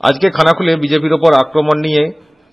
আজকে খানাকুলে বিজেপির ওপর আক্রমণ নিয়ে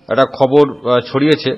একটা খবর ছড়িয়েছে।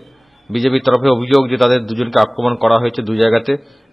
বিজেপির তরফে অভিযোগ যে তাদের দুজনকে আক্রমণ করা হয়েছে দুই জায়গাতে।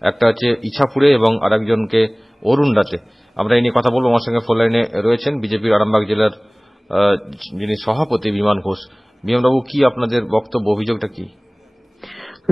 একটা হচ্ছে ইছাপুরে এবং আরেকজনকে অরুণডাতে। আমরা এই নিয়ে কথা বলব। আমার সঙ্গে ফোন লাইনে রয়েছেন বিজেপির আরামবাগ জেলার যিনি সভাপতি বিমান ঘোষ। বিমানবাবু, কি আপনাদের বক্তব্য, অভিযোগটা কি?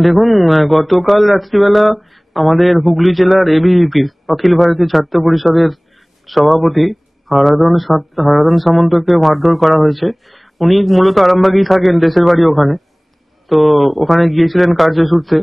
দেখুন গতকাল রাত্রিবেলা আমাদের হুগলি জেলার এবিভিপি অখিল ভারতীয় ছাত্র পরিষদের সভাপতি হারাধন সামন্তকে মারধর করা হয়েছে। উনি মূলত আরামবাগেই থাকেন, দেশের বাড়ি ওখানে। তো ওখানে গিয়েছিলেন কার্যসূত্রে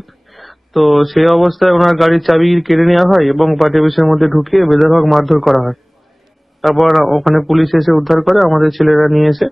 তো সেই অবস্থায় ওনার গাড়ির চাবি কেড়ে নেওয়া হয় এবং পার্টি অফিসের মধ্যে ঢুকিয়ে বেদরভাগ মারধর করা হয়। তারপর ওখানে পুলিশ এসে উদ্ধার করে আমাদের ছেলেরা নিয়ে এসে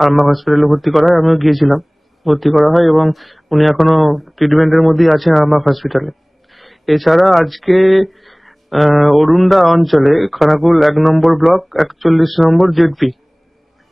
আরামবাগ হসপিটালে ভর্তি করা হয়। আমিও গিয়েছিলাম, ভর্তি করা হয় এবং উনি এখনও ট্রিটমেন্টের মধ্যেই আছেন আরামবাগ হসপিটালে। এছাড়া আজকে আহ, অঞ্চলে খানাকুল এক নম্বর ব্লক একচল্লিশ নম্বর জেডপি।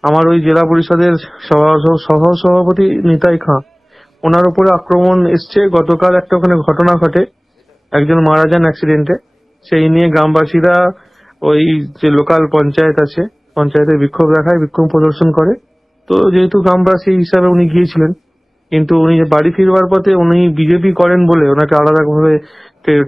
আমার ওই জেলা পরিষদের সহ সভাপতি নিতাই খাঁ। ওনার উপরে আক্রমণ এসছে। গতকাল একটা ওখানে ঘটনা ঘটে। একজন মারা যান অ্যাক্সিডেন্টে সেই নিয়ে গ্রামবাসীরা ওই যে লোকাল পঞ্চায়েত আছে পঞ্চায়েতে বিক্ষোভ দেখায় বিক্ষোভ প্রদর্শন করে। তো যেহেতু গ্রামবাসী হিসাবে উনি গিয়েছিলেন কিন্তু উনি যে বাড়ি ফিরবার পথে উনি বিজেপি করেন বলে ওনাকে আলাদাভাবে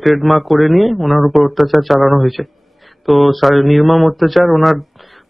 ট্রেডমার্ক করে নিয়ে ওনার উপর অত্যাচার চালানো হয়েছে। তো নির্মম অত্যাচার ওনার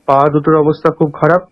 পা দুটোর অবস্থা খুব খারাপ।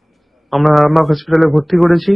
আমরা আরামবাগ হসপিটালে ভর্তি করেছি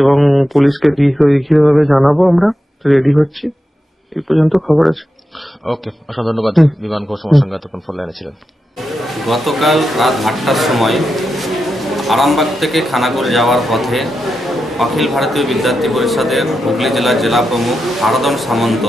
এবং পুলিশকে লিখিতভাবে জানাব আমরা। রেডি হচ্ছি। এই পর্যন্ত খবর আছে। ওকে অসংখ্য ধন্যবাদ। বিমান ঘোষ আমার সঙ্গে এতক্ষণ ফোন লাইনে ছিলেন। গতকাল রাত আটটার সময় আরামবাগ থেকে খানাকুল যাওয়ার পথে অখিল ভারতীয় বিদ্যার্থী পরিষদের হুগলি জেলার জেলা প্রমুখ আরাধন সামন্ত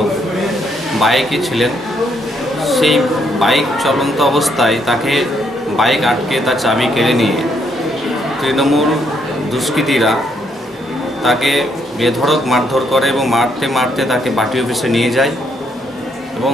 বাইকে ছিলেন। সেই বাইক চলন্ত অবস্থায় তাকে বাইক আটকে তার চাবি কেড়ে নিয়ে তৃণমূল দুষ্কৃতীরা তাকে বেধড়ক মারধর করে এবং মারতে মারতে তাকে পার্টি অফিসে নিয়ে যায় এবং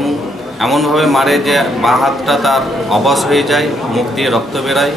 এমনভাবে মারে যে বাঁ হাতটা তার অবশ হয়ে যায়, মুখ দিয়ে রক্ত বেরোয়।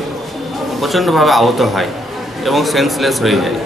প্রচণ্ডভাবে আহত হয় এবং সেন্সলেস হয়ে যায়।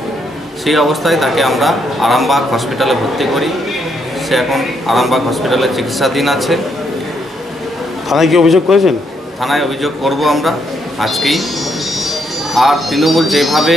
সেই অবস্থায় তাকে আমরা আরামবাগ হসপিটালে ভর্তি করি। সে এখন আরামবাগ হসপিটালে চিকিৎসাধীন আছে। থানায় কি অভিযোগ করেছেন? থানায় অভিযোগ করব আমরা আজকেই। আর তৃণমূল যেভাবে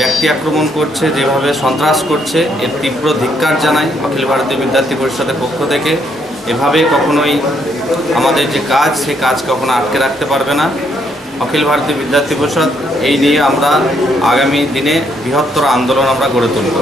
ব্যক্তি আক্রমণ করছে যেভাবে সন্ত্রাস করছে এর তীব্র ধিক্কার জানাই অখিল ভারতীয় বিদ্যার্থী পরিষদের পক্ষ থেকে। এভাবে কখনোই আমাদের যে কাজ সে কাজ কখনো আটকে রাখতে পারবে না। অখিল ভারতীয় বিদ্যার্থী পরিষদ এই নিয়ে আমরা আগামী দিনে বৃহত্তর আন্দোলন আমরা গড়ে তুলব।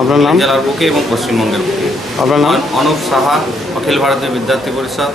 আপনার নাম? জেলার বুকে এবং পশ্চিমবঙ্গের বুকে। আপনার নাম? অনুপ সাহা অখিল ভারতীয় বিদ্যার্থী পরিষদ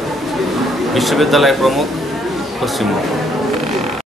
বিশ্ববিদ্যালয় প্রমুখ পশ্চিমবঙ্গ।